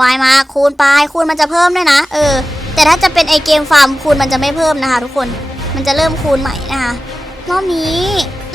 วายมาคูณไปคูณมันจะเพิ่มด้วยนะ เออ แต่ถ้าจะเป็นไอเกมฟาร์มคูณมันจะไม่เพิ่มนะคะ ทุกคนมันจะเริ่มคูณใหม่นะคะรอบนี้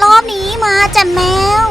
รอบนี้มาจัแมว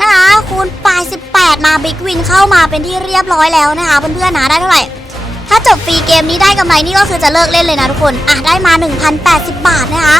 นะคะคูณปลาย18 มาบิ๊กวินเข้ามาเป็นที่เรียบร้อยแล้วนะคะเพื่อนๆนะได้เท่าไหร่ถ้าจบฟรีเกมนี้ได้กำไรนี่ก็คือจะเลิกเล่นเลยนะทุกคนอะได้มา 1,080 บาทนะคะ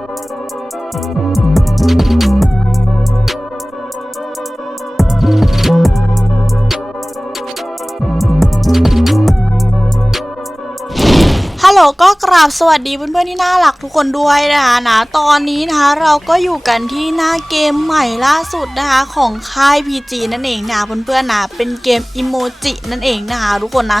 ก็กราบสวัสดีเพื่อนๆที่น่ารักทุกคนด้วยนะคะนะตอนนี้นะคะเราก็อยู่กันที่หน้าเกมใหม่ล่าสุดนะคะของค่าย PG นั่นเองนะเพื่อนๆนะเป็นเกมอิโมจินั่นเองนะคะทุกคนนะ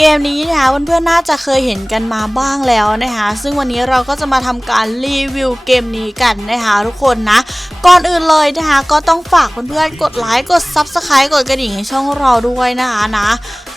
เกมนี้นะคะเพื่อนๆน่าจะเคยเห็นกันมาบ้างแล้วนะคะซึ่งวันนี้เราก็จะมาทำการรีวิวเกมนี้กันนะคะทุกคนนะก่อนอื่นเลยนะคะก็ต้องฝากเพื่อนๆกดไลค์กด Subscribe กดกระดิ่งให้ช่องเราด้วยนะคะนะ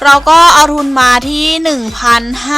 เราก็เอาทุนมาที่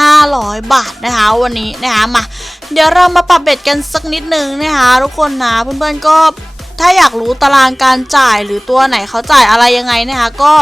1,500 บาทนะคะวันนี้นะคะมาเดี๋ยวเรามาปรับเบ็ดกันสักนิดนึงนะคะทุกคนนะเพื่อนๆก็ถ้าอยากรู้ตารางการจ่ายหรือตัวไหนเขาจ่ายอะไรยังไงนะคะก็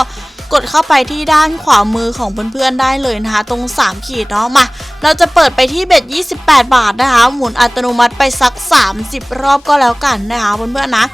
กดเข้าไปที่ด้านขวามือของเพื่อนๆได้เลยนะคะ ตรง 3 ขีดเนาะมา เราจะเปิดไปที่เบ็ด 28 บาทนะคะ หมุนอัตโนมัติไปสัก 30 รอบก็แล้วกันนะคะเพื่อนๆนะ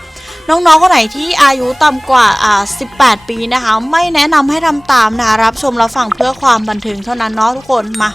น้องๆ คนไหนที่อายุต่ำกว่าอ่า18 ปีนะคะ ไม่แนะนำให้ทำตามนะคะรับชมเรับฟังเพื่อความบันเทิงเท่านั้นเนาะทุกคนมา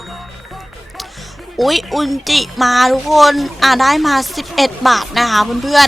อุ๊ย อุนจิมาทุกคน อ่าได้มา 11 บาทนะคะเพื่อน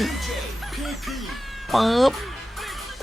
ๆปึ๊บ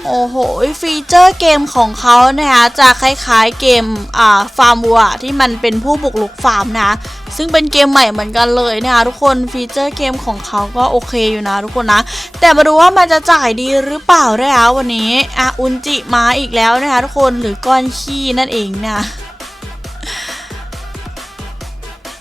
โอ้โห ฟีเจอร์เกมของเขานะคะจะคล้ายๆเกมอ่าฟาร์มวัวที่มันเป็นผู้บุกลุกฟาร์มนะ ซึ่งเป็นเกมใหม่เหมือนกันเลยนะคะทุกคนฟีเจอร์เกมของเขาก็โอเคอยู่นะทุกคนนะ แต่มาดูว่ามันจะจ่ายดีหรือเปล่านะคะวันนี้อะอุนจิมาอีกแล้วนะคะทุกคนหรือก้อนขี้นั่นเองนะ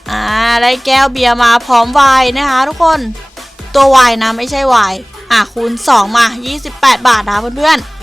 อ่าได้แก้วเบียร์มาพร้อมไวน์นะคะทุกคนตัวไวน์นะไม่ใช่ไวน์ อะคูณ 2 มา 28 บาทนะเพื่อนๆ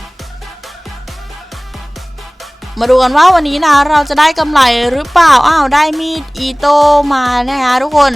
มาดูกันว่าวันนี้นะเราจะได้กำไรหรือเปล่า อ้าว ได้มีดอีโต้มานะคะทุกคน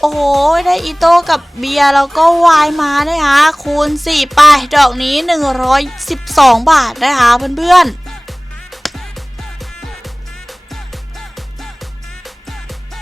โอ้โห ได้อีโต้กับเบียร์แล้วก็วน์มานะคะคูณ 4 ไปดอกนี้ 112 บาทนะคะเพื่อนๆ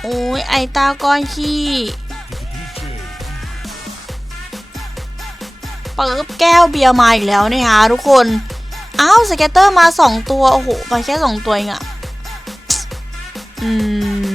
โอ้ยไอตาก้อนขี้ เปิบแก้วเบียร์มาอีกแล้วนะคะทุกคน อ้าวสเก็ตเตอร์มา 2 ตัว โอ้โหไปแค่ 2 ตัวเองอะอื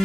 ม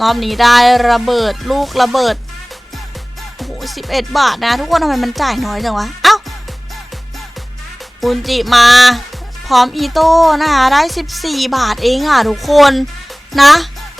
รอบนี้ได้ระเบิดลูกระเบิด โอ้โห11บาทนะ ทุกคนทำไมมันจ่ายน้อยจังวะ เอ้าอุนจิมา พร้อมอีโต้นะคะ ได้ 14 บาทเองอะทุกคนนะ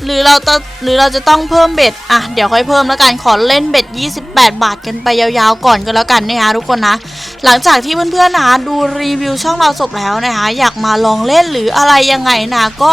หรือเราจะหรือเราจะต้องเพิ่มเบ็ดอะเดี๋ยวค่อยเพิ่มแล้วกันขอเล่นเบ็ด 28 บาทกันไปยาวๆก่อนก็แล้วกันนะคะทุกคนนะ หลังจากที่เพื่อนๆนะดูรีวิวช่องเราจบแล้วนะคะอยากมาลองเล่นหรืออะไรยังไงนะก็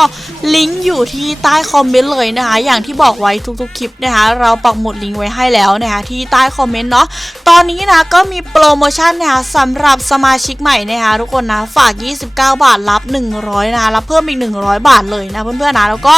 ลิงก์อยู่ที่ใต้คอมเมนต์เลยนะคะอย่างที่บอกไว้ทุกๆคลิปนะคะเราปักหมุดลิงก์ไว้ให้แล้วนะคะที่ใต้คอมเมนต์เนาะตอนนี้นะก็มีโปรโมชั่นนะคะสำหรับสมาชิกใหม่นะคะทุกคนนะฝาก 29 บาทรับ 100นะคะรับเพิ่มอีก 100 บาทเลยนะเพื่อนๆนะแล้วก็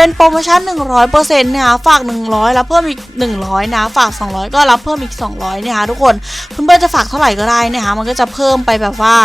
เป็นโปรโมชั่น 100%นะคะฝาก 100รับเพิ่มอีก 100 นะฝาก 200 ก็รับเพิ่มอีก 200นะคะทุกคนเพื่อนๆจะฝากเท่าไหร่ก็ได้นะคะมันก็จะเพิ่มไปแบบว่า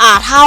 อ่าเท่า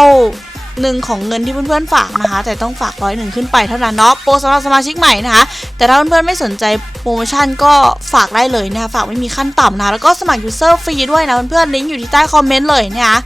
หนึ่งของเงินที่เพื่อนๆฝากนะคะ แต่ต้องฝากร้อยหนึ่งขึ้นไปเท่านั้นเนาะโปรสำหรับสมาชิกใหม่นะคะ แต่ถ้าเพื่อนๆไม่สนใจโปรโมชั่นก็ฝากได้เลยนะคะฝากไม่มีขั้นต่ำนะะแล้วก็สมัครยูเซอร์ฟรีด้วยนะเพื่อนๆลิงก์อยู่ที่ใต้คอมเมนต์เลยนะคะ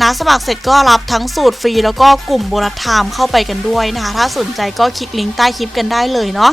นะสมัครเสร็จก็รับทั้งสูตรฟรีแล้วก็กลุ่มโบนัสไทม์เข้าไปกันด้วยนะคะถ้าสนใจก็คลิกลิงก์ใต้คลิปกันได้เลยเนาะ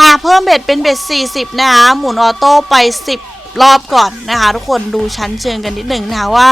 มาเพิ่มเบ็ดเป็นเบ็ด 40 นะคะหมุนออโต้ไป 10 รอบก่อนนะคะทุกคนดูชั้นเชิงกันนิดหนึ่งนะคะว่า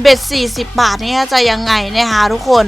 เบ็ด 40 บาทเนี่ยจะยังไงนะคะทุกคน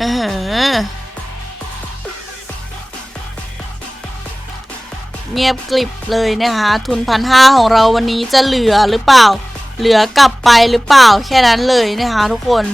เออ เงียบกลิบเลยนะคะ ทุนพันห้าของเราวันนี้จะเหลือหรือเปล่า เหลือกลับไปหรือเปล่าแค่นั้นเลยนะคะทุกคน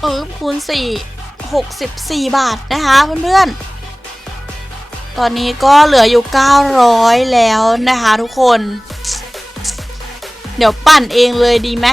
เออคูณ4 64 บาทนะคะเพื่อนๆ ตอนนี้ก็เหลืออยู่ 900 แล้วนะคะทุกคน เดี๋ยวปั่นเองเลยดีไหม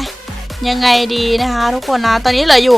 ยังไงดีนะคะ ทุกคนนะ ตอนนี้เหลืออยู่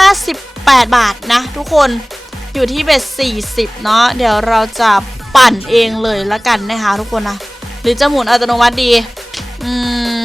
958 บาทนะ ทุกคนอยู่ที่เบ็ด40 เนาะเดี๋ยวเราจะปั่นเองเลยละกันนะคะ ทุกคนนะ หรือจะหมุนอัตโนมัติดี อืม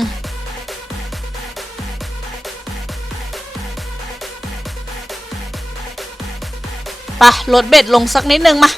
ไปะลดเบ็ดลงสักนิดนึงมา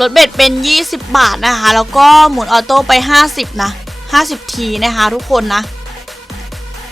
ลดเบ็ดเป็น 20 บาทนะคะ แล้วก็หมุนออโต้ไป 50 นะ 50 ทีนะคะทุกคนนะ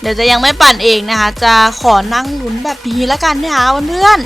เดี๋ยวจะยังไม่ปั่นเองนะคะ จะขอนั่งลุ้นแบบนี้แล้วกันนะคะเพื่อน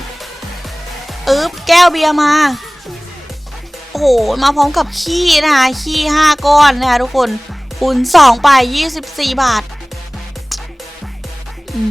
ๆอึ๊บแก้วเบียร์มา โอ้โห มาพร้อมกับขี้นะคะ ขี้ 5 ก้อนนะคะทุกคนคูณ2ไป 24 บาท อื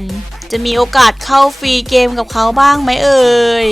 ม จะมีโอกาสเข้าฟรีเกมกับเขาบ้างไหมเอ่ย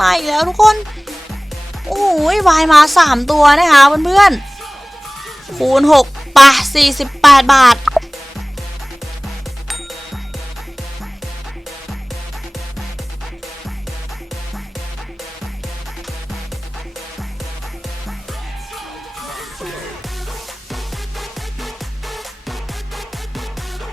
มาอีกแล้วทุกคน โอ้ยวายมา3ตัวนะคะเพื่อนๆคูณ6ปะ48บาท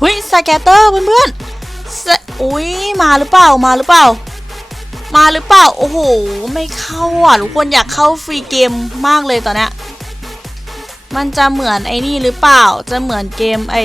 หุยสแกตเตอร์เพื่อนๆอุ้ยมาหรือเปล่า มาหรือเปล่า มาหรือเปล่า โอ้โห ไม่เข้าอะทุกคนอยากเข้าฟรีเกมมากเลยตอนนี้มันจะเหมือนไอ้นี่หรือเปล่า จะเหมือนเกมไอ้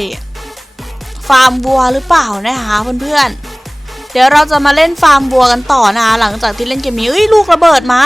ฟาร์มบัวหรือเปล่านะคะเพื่อนๆ เดี๋ยวเราจะมาเล่นฟาร์มบัวกันต่อนะคะหลังจากที่เล่นเกมนี้เอ้ยลูกระเบิดมา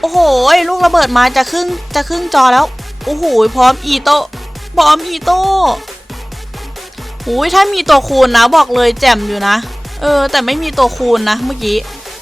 โอ้โหลูกระเบิดมาจะครึ่งจะครึ่งจอแล้ว โอ้โหพร้อมอีโต้พร้อมอีโต้อุ้ยถ้ามีตัวคูณนะบอกเลยแจ่มอยู่นะ เออ แต่ไม่มีตัวคูณนะเมื่อกี้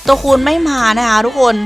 ตัวคูณไม่มานะคะทุกคน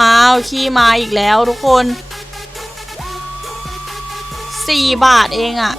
อ้าวขี้มาอีกแล้วทุกคน4บาทเองอะ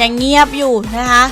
ยังเงียบอยู่นะคะ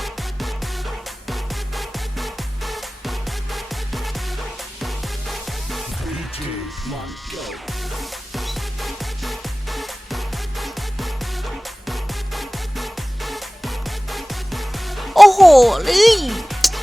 เอ้ย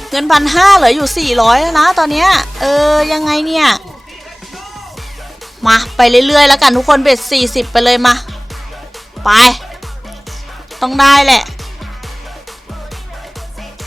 เงินพันห้าเหลืออยู่ 400แล้วนะตอนเนี้ยเออยังไงเนี่ย มาไปเรื่อยๆแล้วกันทุกคนเบ็ด40 ไปเลยมา ไป ต้องได้แหละ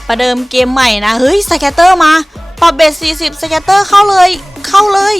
ประเดิมเกมใหม่นะ เฮ้ยสแกตเตอร์มาปรับเบ็ด40สแกตเตอร์เข้าเลย เข้าเลย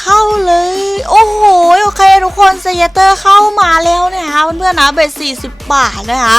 เข้าเลย โอ้โหโอเคทุกคนสแกตเตอร์เข้ามาแล้วนะคะเพื่อนๆนะเบ็ด40 บาทนะคะ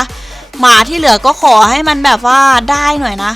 หมาที่เหลือก็ขอให้มันแบบว่าได้หน่อยนะ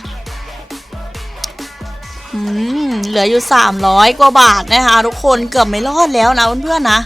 อืมเหลืออยู่ 300 กว่าบาทนะคะทุกคนเกือบไม่รอดแล้วนะเพื่อนๆนะ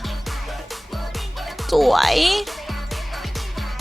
สวย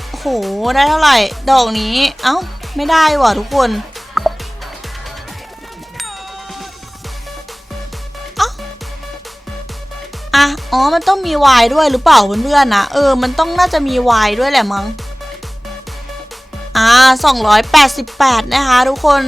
โอ้โหได้เท่าไหร่ดอกนี้ เอ้า ไม่ได้ว่ะทุกคนเอ้าอะอ๋อ มันต้องมีวายด้วยหรือเปล่าเพื่อนๆนะ เออ มันต้องน่าจะมีวายด้วยแหละมั้ง อ่า288 นะคะ ทุกคน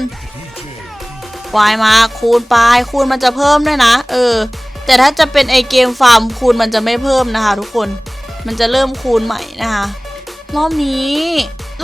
วายมาคูณไปคูณมันจะเพิ่มด้วยนะ เออ แต่ถ้าจะเป็นไอเกมฟาร์มคูณมันจะไม่เพิ่มนะคะ ทุกคนมันจะเริ่มคูณใหม่นะคะ รอบนี้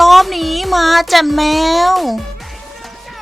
รอบนี้มาแจ่มแมว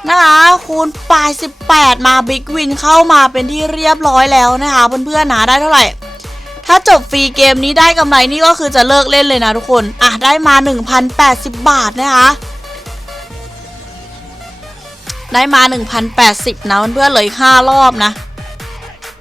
นะคะคูณปลาย18 มาบิ๊กวินเข้ามาเป็นที่เรียบร้อยแล้วนะคะเพื่อนๆนะได้เท่าไหร่ ถ้าจบฟรีเกมนี้ได้กำไรนี่ก็คือจะเลิกเล่นเลยนะทุกคน อะได้มา 1,080 บาทนะคะได้มา 1,080 นะเพื่อนๆเหลย5รอบนะ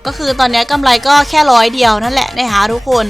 ก็คือตอนนี้กำไรก็แค่ร้อยเดียวนั่นแหละนะคะทุกคน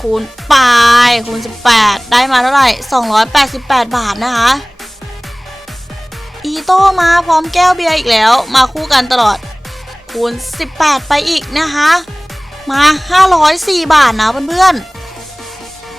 คูณไปคูณ 18 ได้มาเท่าไหร่ 288 บาทนะคะ อีโต้มาพร้อมแก้วเบียร์อีกแล้ว มาคู่กันตลอด คูณ 18 ไปอีกนะคะ มา 504 บาทนะเพื่อน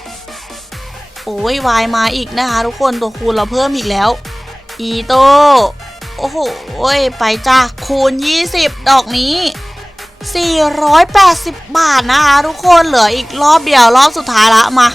ๆ โอ้ยวายมาอีกนะคะ ทุกคนตัวคูณเราเพิ่มอีกแล้ว อีโต้โอ้โห ไปจ้าคูณ 20 ดอกนี้ 480 บาทนะคะ ทุกคนเหลืออีกรอบเดียวรอบสุดท้ายละมา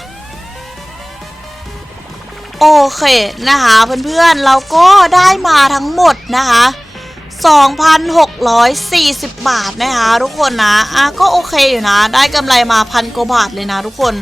โอเคนะคะเพื่อนๆเราก็ได้มาทั้งหมดนะคะ 2,640 บาทนะคะทุกคนนะอะก็โอเคอยู่นะ ได้กำไรมาพันกว่าบาทเลยนะทุกคน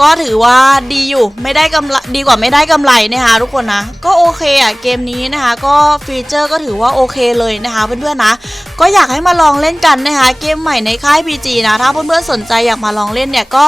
ก็ถือว่าดีอยู่ไม่ได้กำไรดีกว่าไม่ได้กำไรนะคะทุกคนนะ ก็โอเคอะเกมนี้นะคะ ก็ฟีเจอร์ก็ถือว่าโอเคเลยนะคะเพื่อนๆนะ ก็อยากให้มาลองเล่นกันนะคะเกมใหม่ในค่าย PG นะถ้าเพื่อนๆสนใจอยากมาลองเล่นเนี่ยก็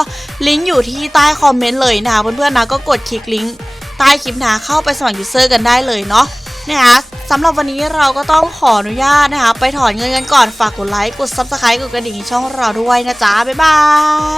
ลิงก์อยู่ที่ใต้คอมเมนต์เลยนะคะเพื่อนๆนะก็กดคลิกลิงก์ใต้คลิปนะเข้าไปสมัครยูเซอร์กันได้เลยเนาะ นะคะสำหรับวันนี้เราก็ต้องขออนุญาตนะคะ ไปถอนเงินกันก่อนฝากกดไลค์กด Subscribe กดกระดิ่งช่องเราด้วยนะจ๊ะบ๊ายบา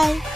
ย